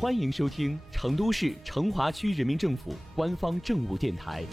欢迎收听成都市成华区人民政府官方政务电台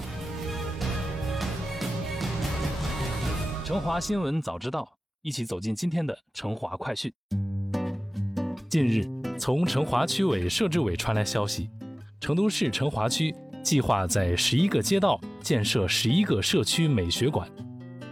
《成华新闻早知道》，一起走进今天的成华快讯。近日，从成华区委设置委传来消息，成都市成华区计划在十一个街道建设十一个社区美学馆。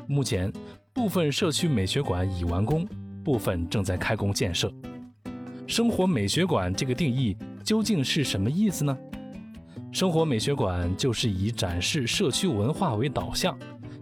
目前，部分社区美学馆已完工，部分正在开工建设。生活美学馆这个定义究竟是什么意思呢？生活美学馆就是以展示社区文化为导向，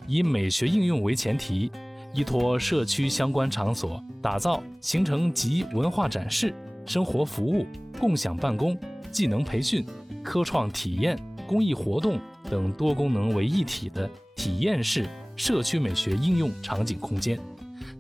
以美学应用为前提，依托社区相关场所，打造形成集文化展示、生活服务、共享办公、技能培训、科创体验、公益活动等多功能为一体的体验式社区美学应用场景空间。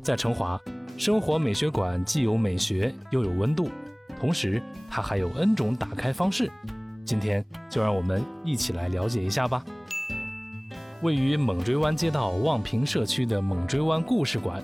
在成华。生活美学馆既有美学又有温度，同时它还有 N 种打开方式。今天就让我们一起来了解一下吧。位于猛追湾街道望平社区的猛追湾故事馆，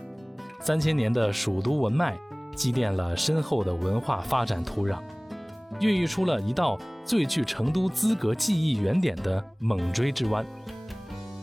三千年的蜀都文脉积淀了深厚的文化发展土壤，孕育出了一道最具成都资格记忆原点的猛追之湾。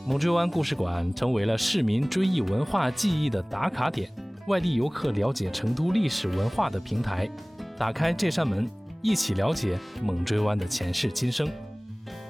猛追湾故事馆成为了市民追忆文化记忆的打卡点。外地游客了解成都历史文化的平台，打开这扇门，一起了解猛追湾的前世今生。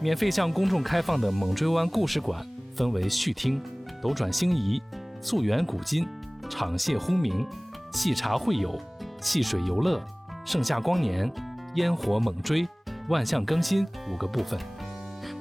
免费向公众开放的猛追湾故事馆分为序厅、斗转星移、溯源古今、场榭轰鸣、细茶会友、戏水游乐、盛夏光年、烟火猛追、万象更新五个部分。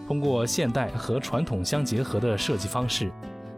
通过现代和传统相结合的设计方式，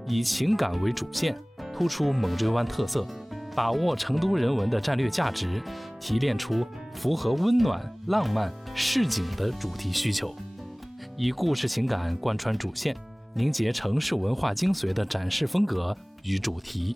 以情感为主线。突出猛追湾特色，把握成都人文的战略价值，提炼出符合温暖、浪漫、市井的主题需求，以故事情感贯穿主线，凝结城市文化精髓的展示风格与主题。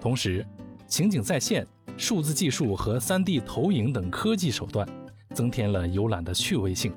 同时，情景再现、数字技术和 3D 投影等科技手段，增添了游览的趣味性。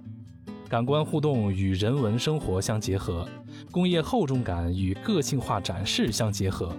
感官互动与人文生活相结合，工业厚重感与个性化展示相结合。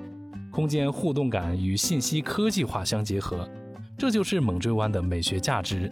空间互动感与信息科技化相结合，这就是猛追湾的美学价值。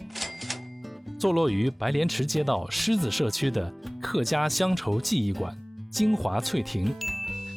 坐落于白莲池街道狮子社区的客家乡愁记忆馆——金华翠亭，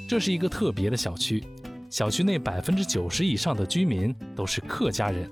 这是一个特别的小区。小区内百分之九十以上的居民都是客家人，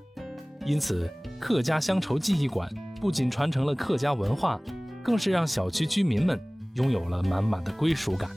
因此客家乡愁记忆馆不仅传承了客家文化，更是让小区居民们拥有了满满的归属感。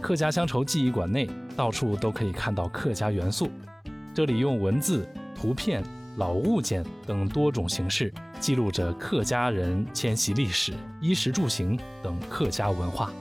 客家乡愁记忆馆内。到处都可以看到客家元素，这里用文字、图片、老物件等多种形式记录着客家人迁徙历史、衣食住行等客家文化。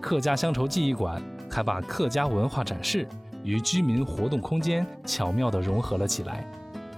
客家乡愁记忆馆还把客家文化展示与居民活动空间巧妙地融合了起来，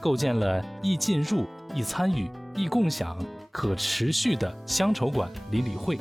构建了易进入、易参与、易共享、可持续的乡愁馆理理会。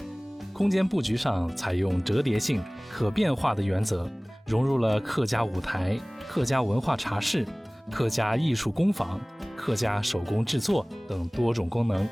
空间布局上采用折叠性、可变化的原则。融入了客家舞台、客家文化茶室、客家艺术工坊、客家手工制作等多种功能。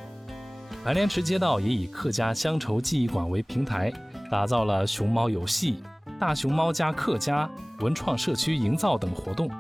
白莲池街道也以客家乡愁记忆馆为平台，打造了熊猫游戏、大熊猫加客家文创社区营造等活动。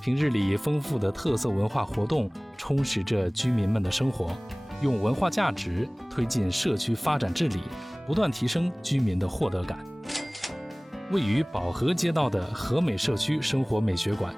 平日里，丰富的特色文化活动充实着居民们的生活，用文化价值推进社区发展治理，不断提升居民的获得感。位于宝和街道的和美社区生活美学馆，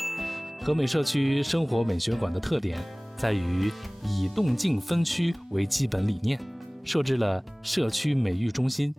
和美社区生活美学馆的特点在于以动静分区为基本理念，设置了社区美育中心、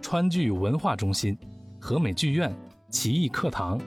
川剧文化中心、和美剧院、奇艺课堂、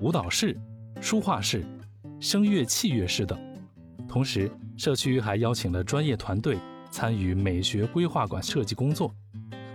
舞蹈室、书画室、声乐器乐室等。同时，社区还邀请了专业团队参与美学规划馆设计工作，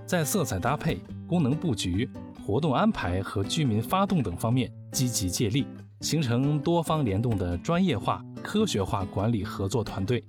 在色彩搭配、功能布局。活动安排和居民发动等方面积极借力，形成多方联动的专业化、科学化管理合作团队，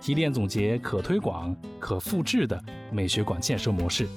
提炼总结可推广、可复制的美学馆建设模式。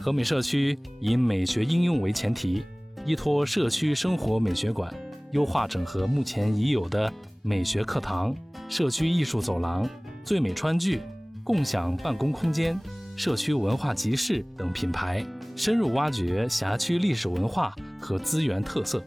和美社区以美学应用为前提，依托社区生活美学馆，优化整合目前已有的美学课堂、社区艺术走廊、最美川剧、共享办公空间、社区文化集市等品牌。深入挖掘辖区历史文化和资源特色，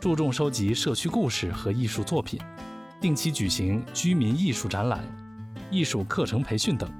注重收集社区故事和艺术作品，定期举行居民艺术展览，艺术课程培训等，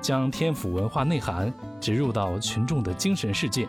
将天府文化内涵植入到群众的精神世界，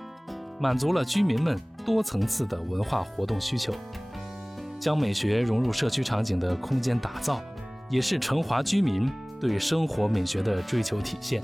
满足了居民们多层次的文化活动需求。将美学融入社区场景的空间打造，也是成华居民对生活美学的追求体现。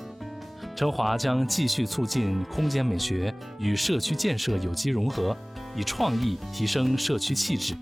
成华将继续促进空间美学与社区建设有机融合，以创意提升社区气质，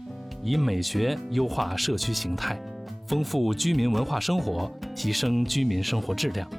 以美学优化社区形态，丰富居民文化生活，提升居民生活质量。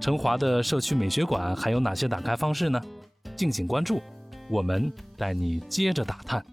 成华的社区美学馆还有哪些打开方式呢？敬请关注，我们带你接着打探。